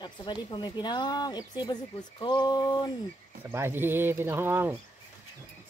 กับสวัสดีพ่อแม่พี่น้องเอฟซีบัสกุสคนสบายดีพี่น้อง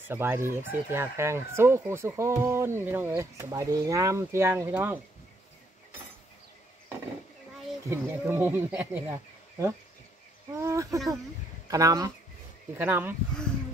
สบายดีเอฟซีที่หักแพงสู้ขู่สู้คนพี่น้องเอ้ยสบายดียามเที่ยงพี่น้องกินเนี่ยคือมุมแน่นี่นะเอ้อขนมกินขนม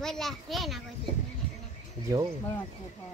เวลาเรียนอะก็สิไม่เห็นนะโยเมื่อไทยพอ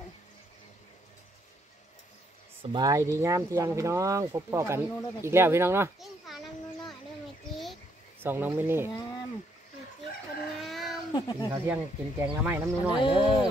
สบายดียามเที่ยงพี่น้องพบพ่อกันอีกแล้วพี่น้องเนาะกินข้าวน้ำนุ่นหน่อยด้วยเมจิกสองน้องมินี่งามเมจิกคนงามกินข้าวเที่ยงกินแกงน้ำไม้น้ำน้อยๆเด้อ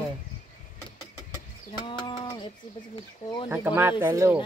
พี่น้องเอฟซีบัสกุสคนฮักกะมาแต่ลูก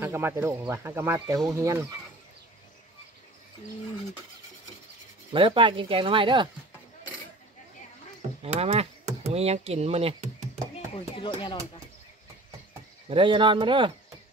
ฮัฮักกกะมาแต่ลูกว่าฮักกะมาแต่หูเฮียนมาเด้อป้ากินแกงหน่อไม้เด้อมามามามีหยังกินมื้อนี่คนกิโลยานอนกันมาเด้ออย่านอนมาเด้อ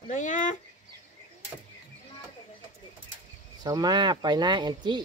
เลยนะเช้ามาไปหน้าแอนจี้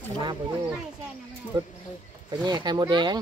เช้ามาไปดูไม่ใช่น้ำลายพุดไปแง่ไข่มดแดง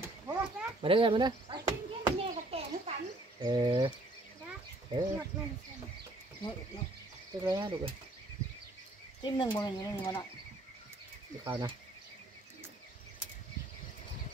มาเด้อมาเด้อเออ เออหมดมันใช่เนาะเนาะตึกแล้วดูกันจิ้มหนึ่งโมงหนึ่งวันละดูข้าวนะ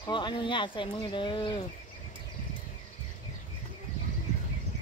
ขออนุญาตใส่มือเด้อ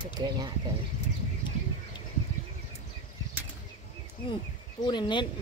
จะแกะเนี้ยแกะอืมปูเน้นๆ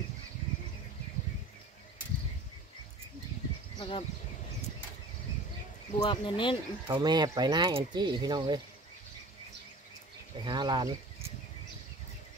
แล้วก็บวบเน้นเขาแม่ไปหน้าแอนจี้พี่น้องเลยไปหาร้าน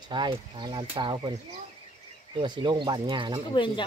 ใช่หาร้านสาวคนตัวสิลงบ้านหญ้าน้ำแอนจี้จ้ะ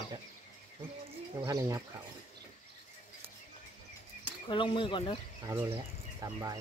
ต้องท่านในยับเขาๆขอลงมือก่อนเด้อเอาโลแล้วตามบาย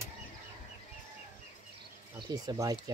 เอาที่สบายใจ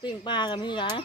ปิ้งปลาก็มีหลาย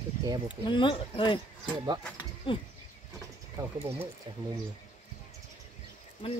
ที่แกบุกมันมืดเฮ้ยมืดบ่เข้าคือบ่มืดจากมุมนี่มัน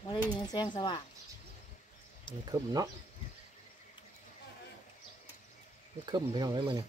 ไม่ได้ยินแสงสว่างมันคึมเนาะมันคึมพี่น้องไว้มาเนี่ย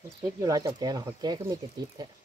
มันติดอยู่หลายเจับแกเนาะเขาแกก็มีแต่ติดแท้มัน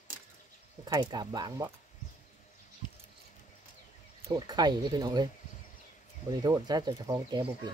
ไข่กาบบางบ่โทษไข่นี่พี่น้องเอ้ยบริโทษซะเจะจะฟ้องแกบุปิน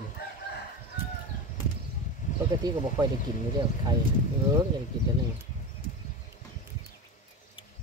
ปกติก็บ่ค่อยได้กินอยู่เด้อไข่เอออยากกินแต่หนึง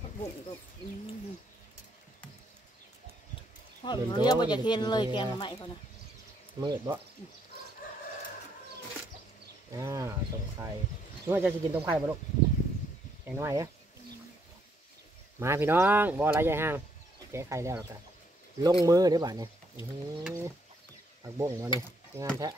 ผักบุ้งก็อืมทอดมันเรียกว่าจะเค็นเลยแกงหน่อไม้เขานะมืดบ่อ่าต้มไข่นึกว่าจะสิกินต้มไข่บ่ลูกแกงหน้อยเด้อ มาพี่น้องบอะไรใหญ่ห้างแกะไข่แล้วแล้วกันลงมือเด้อบ่าเนี่ยหักบุ้งวะนี่ยงามแท้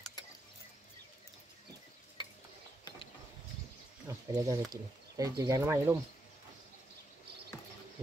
เอาไปเดี๋ยวจะไปกินจะกินแกงไม้ลุ่ม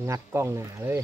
งัดกล้องหนาเลย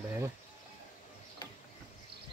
แบง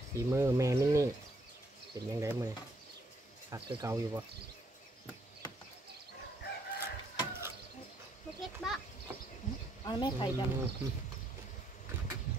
สีมือแม่มินนี่เป็นยังไงมือผักคือเกาอยู่บ่ เมจิกบ่ เอาไม่ไข่กันอืม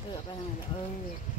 เออเอาไปทางไหนล่ะเออ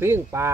ปิ้งปลา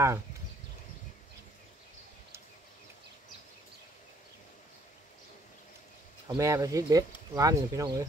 เอาแม่ไปฟิตเบ็ดวันนี่พี่น้องเอ้ย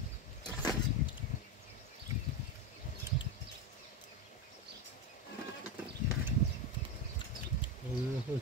อืม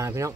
ขาพี่น้อง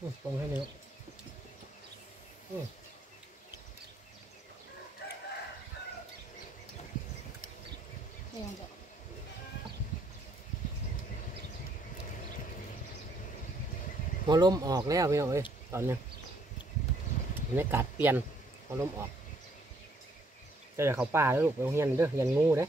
อืมตรงให้นิ้วไม่ยังจะหัวลมออกแล้วพี่น้องเอ้ยตอนนี้ บรรยากาศเปลี่ยนหัวลมออกจะอย่เขาป่าแล้วลูกไปโรงเรียนเด้อเรียันงูเด้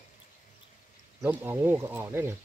ลมออกงูก็ออกได้เนี่ย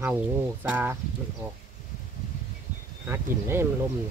เห่างูซามันออก หากินได้มันลมนี่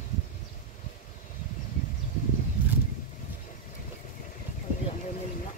เอาเหลืองเลยมึงเนาะ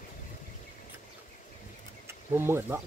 มุมมืดบ่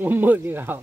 มุมมืดดีครับ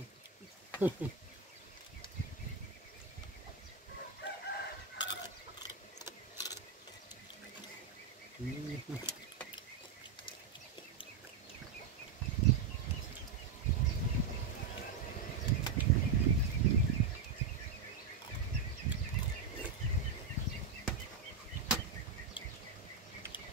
อืม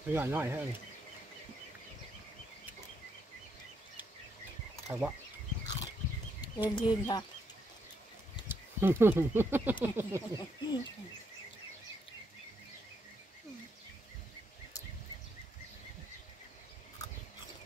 ไม่หย่อนน้อ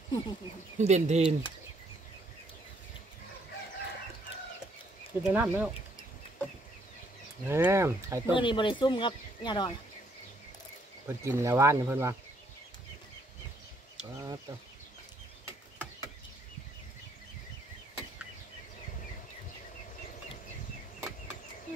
เท่านี้ครับบ่เล่นยืนค่ะเบนทีนกินแต่น้ำไหมลูกแหมไข่ต้เมื่อมนี้บริซุ่มครับยาดอนเพิ่นกินแล้วว่านเพิ่นว่าป๊าดเต้า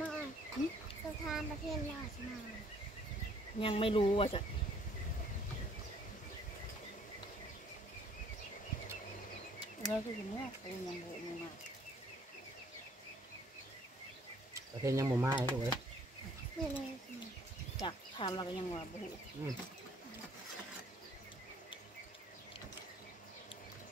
มาสะพานประเทศลาวสมายังไม่รู้ว่าจะ แล้วก็คือเมื่อไปยังโบกมาประเทศยังบ่มาให้ลูกเอ้ยเมื่อเลยสมาจากทำเราก็ยังว่าโบกอืม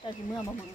แต่ที่เมื่อบ่มึง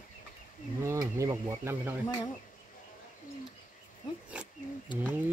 อืมมีบอกบวบน้ำพี่น้อยเมื่อยังอืม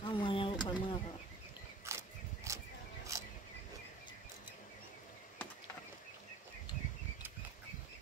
เอาเมื่อยังไปเมื่อเขา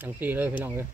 จังซี่เลยพี่น้องเอ้ย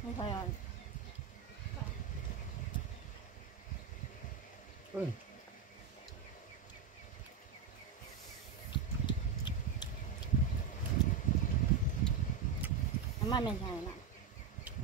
ไม่ใช่อะอืมมันไม่เป็นไงนะ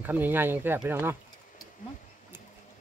คำง่ายๆยังแซ่บพี่น้องเนาะ มั้ง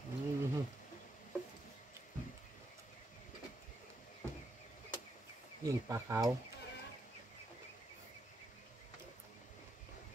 อืม ยิ่งปลาขาว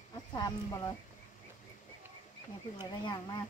เอาชามบ่เลยเนี่ยพึ่งอะไรอย่างมาก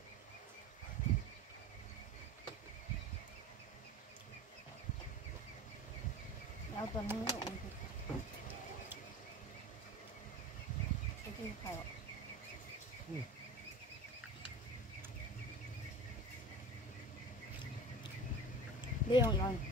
เอาตัวนี้ลงไปไปกินไข่หรอเรียกก่อนเ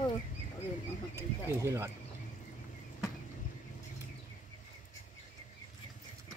ออเอาลืมเอาหักอีกแล้วยิ่งที่หลอด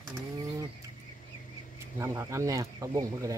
อืมน้ำผักน้ำแหน่ผักบุ้งเพื่ออะไร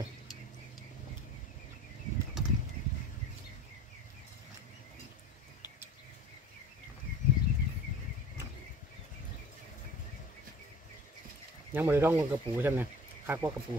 ยังบริร้องกระปูใช่ไหมคักว่ากระปู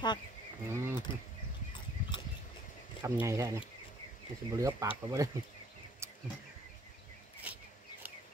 คัก อืม ทำไงแท้เนี่ยสบเหลือปากแล้วบ่ได้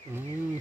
อืม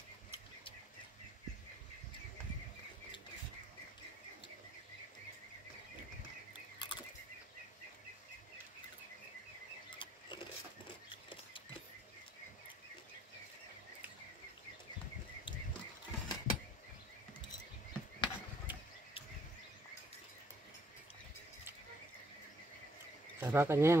ใส่ผักกระแยง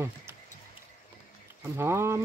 หอมหอม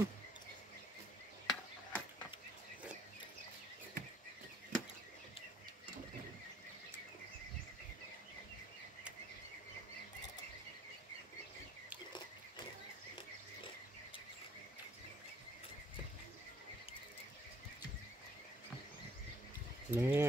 นี่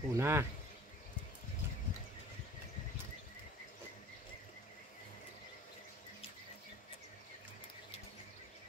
ปูหน้า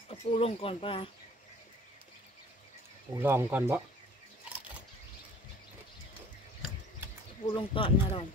เอา ปูลงก่อนป่ะปูลองก่อนบ่ปูลงตอนเนี่ยดอน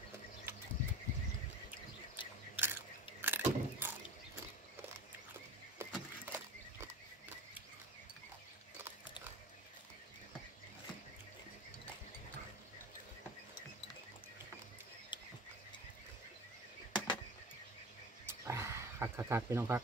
คักคักคักพี่น้องคัก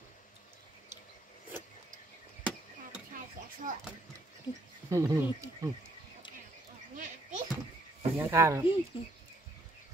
ชอบเนี่ ยดิยังข้าง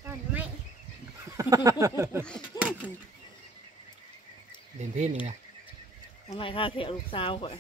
ต้นไม้เด่นที่นี่ไงทำไมข้าเขียวลูกสาวข่อย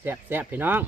แซ่บแซ่บพี่น้อง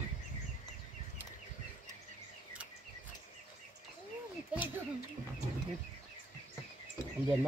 เจ้ามันเย็น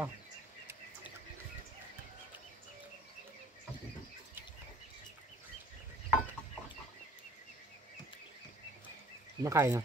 ไม่ไข่นะ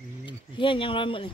อืมเฮียนยังร้อยหมื่นนี่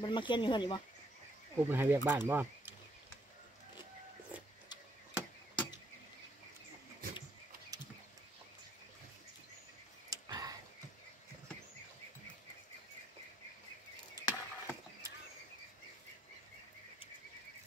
มันมาเคียนอยู่เฮือนอยู่บ่กูเป็นให้เรียกบ้านบ่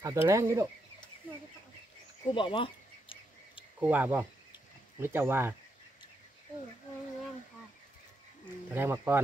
เอาตัวแรงนี่ดูกูบอกว่ากูว่าบ่หรือเจ้าว่าเออเออเรื่องค่ะอืมตัวแรงมาก่อน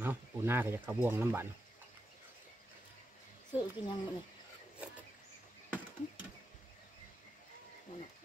เนาะปูหน้าก็จะขบวงน้ำบัน ซื้อกินยังหมดนี่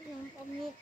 เรื่องอมนิด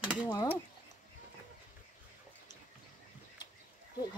มันยุ่งเหรอซื้อข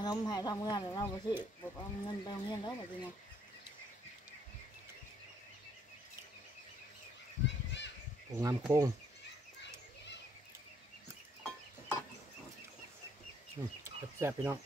แล้วเราไปซื้อบอกเอาเงินไปโรงเรียนแล้วแบบนี้ ปูงามโค้งอืมแซ่บๆพี่น้อง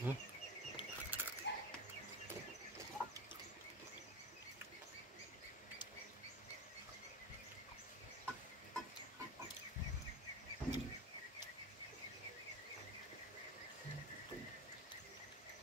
อืม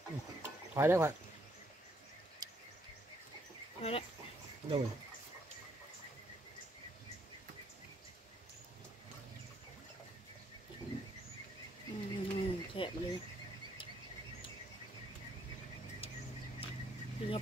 อืมถอยได้ก่อน ไม่ได้ ดู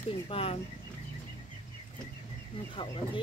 ปิ่งปลามันเข่ากันดิ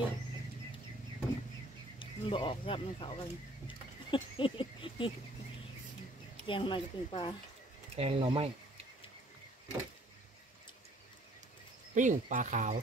มันบอกออกครับมันเข่ากันเกียงมากับปิ่งปลาแกงหน่อไม้ปิ้งปลาขาว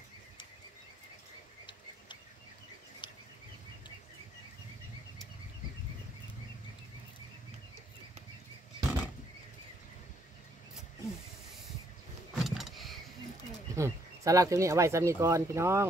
สำหรับคลิปนี้เอาไว้ส่ำนี้ก่อนพี่น้อง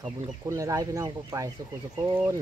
ขอบคุณขอบคุณหลายๆพี่น้องพวกไปสุขุสุคน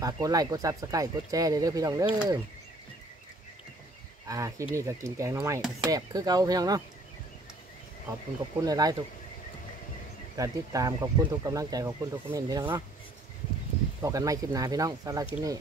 ฝากกดไลค์กด subscribe กดแชร์เด้อพี่น้องเด้ออ่าคลิปนี้ก็กินแกงหน่อไม้แซ่บคือเก่าพี่น้องเนาะขอบคุณขอบคุณหลายๆทุกการติดตามขอบคุณทุกกำลังใจขอบคุณทุกคอมเมนต์พี่น้องเนาะพบกันใหม่คลิปหน้าพี่น้องสำหรับคลิปนี้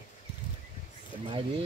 สบายดี